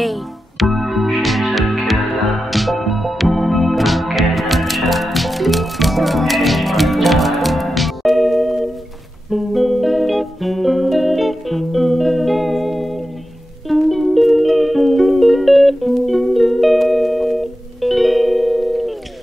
me.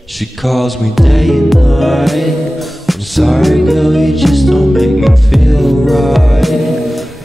She calls me day and night. I'm sorry, girl, you just don't make me feel right.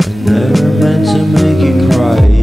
I never meant to make you cry,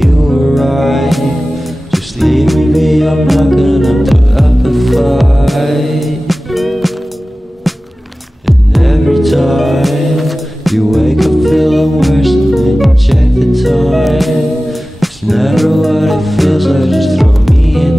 And every time you wake up feeling worse, and then you check the time. It's never what it feels like, just throw me a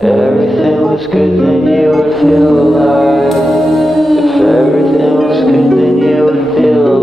Everything was good, then you would feel alive. If everything was good, then you would feel alive.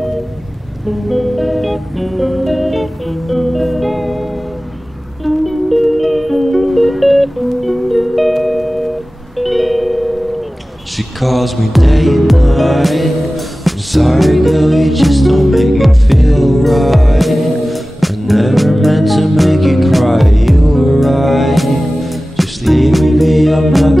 Calls me day and night. I'm sorry, girl, you just don't make me feel right. I never meant to make you cry, you were right. Just leave me be, I'm not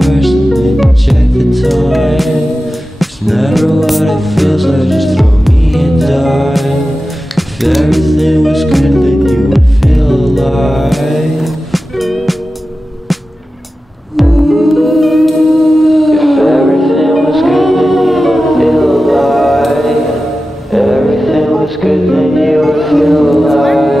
Everything was good, then you would feel alive.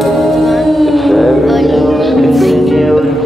If everything was good, then you would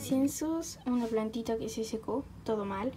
inciensos, una plantita que se secó, todo mal.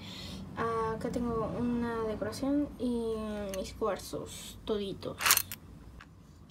Acá tengo una decoración y mis cuarzos, toditos.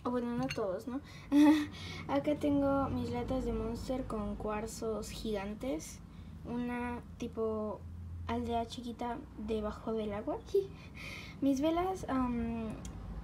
O bueno, no todos, ¿no? Acá tengo mis latas de Monster con cuarzos gigantes. Una tipo aldea chiquita debajo del agua. Mis velas, am,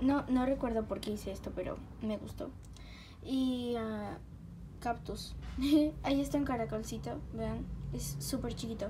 no, no recuerdo por qué hice esto, pero me gustó. Y ah, cactus. Ahí está un caracolcito, vean, es súper chiquito.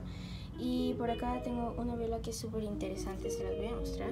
Y por acá tengo una vela que es súper interesante, se las voy a mostrar.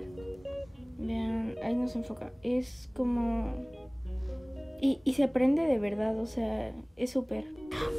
Vean, ahí no se enfoca. Es como... Y, y se prende de verdad, o sea, es súper.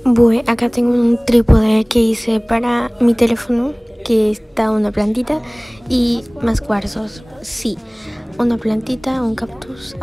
Bueno, acá tengo un trípode que hice para mi teléfono, que está una plantita y más cuarzos. Sí, una plantita, un cactus.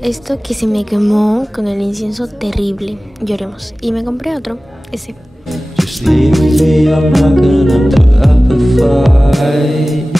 esto que se me quemó con el incienso terrible. Lloremos. Y me compré otro, ese. Just.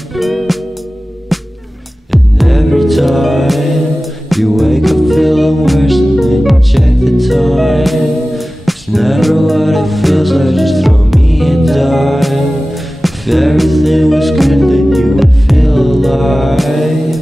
If everything was good, then you would feel alive.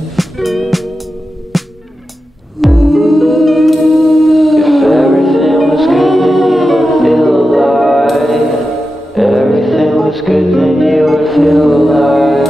Everything was good, then you would feel alive.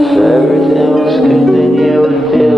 If everything was good, then you would feel